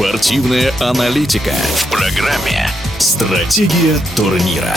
Спортивная аналитика в программе «Стратегия турнира».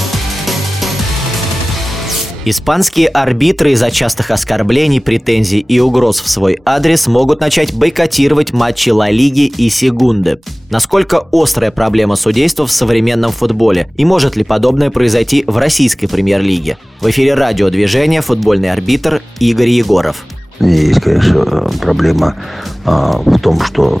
Испанские арбитры из-за частых оскорблений, претензий и угроз в свой адрес могут начать бойкотировать матчи Ла Лиги и Сегунды. Насколько острая проблема судейства в современном футболе и может ли подобное произойти в российской премьер-лиге? В эфире радиодвижения футбольный арбитр Игорь Егоров. Есть, конечно, проблема а, в том, что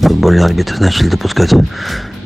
футбольные арбитры начали допускать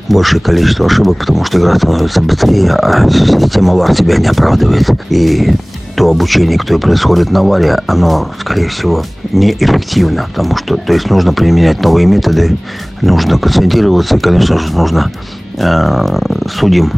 большее количество ошибок, потому что игра становится быстрее, а система ВАР себя не оправдывает. И то обучение, которое происходит на ВАРе, оно, скорее всего, неэффективно, потому что, то есть, нужно применять новые методы, нужно концентрироваться, и, конечно же, нужно э, судим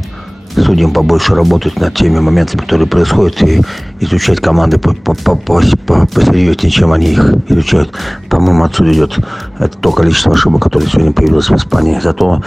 судьям побольше работать над теми моментами, которые происходят, и изучать команды посерьезнее, чем они их изучают. По-моему, отсюда идет это то количество ошибок, которое сегодня появилось в Испании. Зато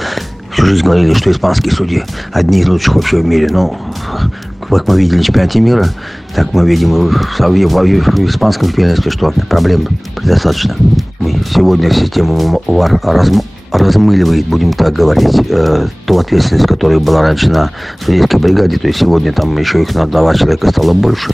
всю жизнь говорили, что испанские судьи одни из лучших вообще в мире. Но, как мы видели в чемпионате мира, так мы видим и в, в, в испанском чемпионате, что проблем предостаточно. Мы сегодня систему ВАР размыливает, будем так говорить, э, ту ответственность, которая была раньше на судейской бригаде. То есть сегодня там еще их на два человека стало больше.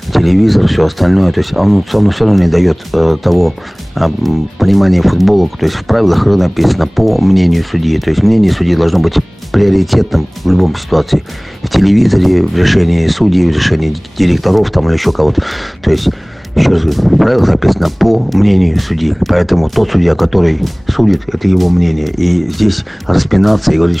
Телевизор, все остальное. То есть оно, оно все равно не дает э, того э, понимания футбола. То есть в правилах написано по мнению судьи. То есть мнение судьи должно быть приоритетным в любом ситуации. В телевизоре, в решении судей, в решении директоров там или еще кого-то. То есть еще раз говорю, в правилах написано по мнению судьи. Поэтому тот судья, который судит, это его мнение. И здесь распинаться и говорить,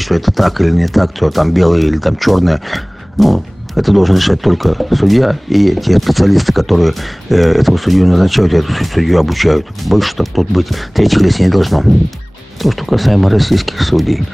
что это так или не так, что там белое или там черное, ну, это должен решать только судья и те специалисты, которые э, этого судью назначают, эту судью обучают. Больше тут быть третьих лиц не должно. То, что касаемо российских судей.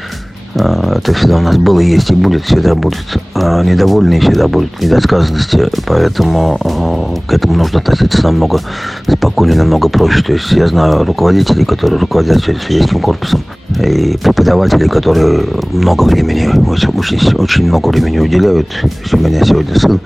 А, это всегда у нас было, есть и будет, всегда будет. А, недовольные всегда будут недосказанности, поэтому а, к этому нужно относиться намного спокойнее, намного проще. То есть я знаю руководителей, которые руководят судейским корпусом, и преподавателей, которые много времени, очень, очень много времени уделяют. У меня сегодня сын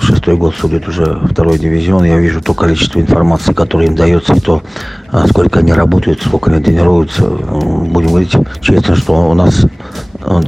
шестой год судит уже второй дивизион. Я вижу то количество информации, которое им дается, и то, сколько они работают, сколько они тренируются. Будем говорить честно, что у нас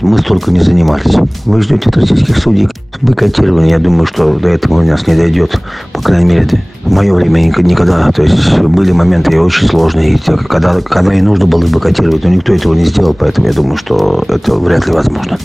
мы столько не занимались. Вы ждете от российских судей бойкотирования. Я думаю, что до этого у нас не дойдет. По крайней мере, в мое время никогда. То есть были моменты очень сложные, когда, когда и нужно было бойкотировать, но никто этого не сделал, поэтому я думаю, что это вряд ли возможно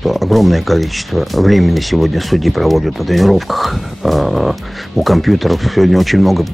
что огромное количество времени сегодня судьи проводят на тренировках э, у компьютеров. Сегодня очень много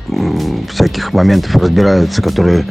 всяких моментов разбираются, которые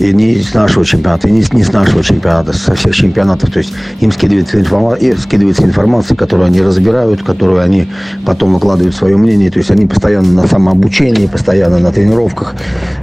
и не с нашего чемпионата, и не, не с нашего чемпионата, со всех чемпионатов. То есть им скидывается, информация, скидывается информация, которую они разбирают, которую они потом выкладывают свое мнение. То есть они постоянно на самообучении, постоянно на тренировках.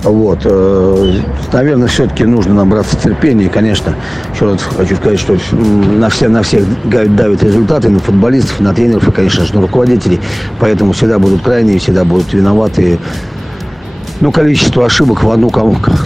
Вот. Э, наверное, все-таки нужно набраться терпения. И, конечно, еще раз хочу сказать, что на, все, на всех давят результаты, на футболистов, на тренеров и, конечно же, на руководителей. Поэтому всегда будут крайние, всегда будут виноваты ну, количество ошибок в одну,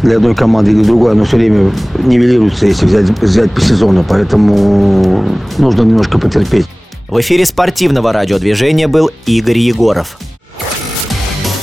для одной команды или другой, оно все время нивелируется, если взять, взять по сезону. Поэтому нужно немножко потерпеть. В эфире спортивного радиодвижения был Игорь Егоров.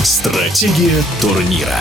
Стратегия турнира.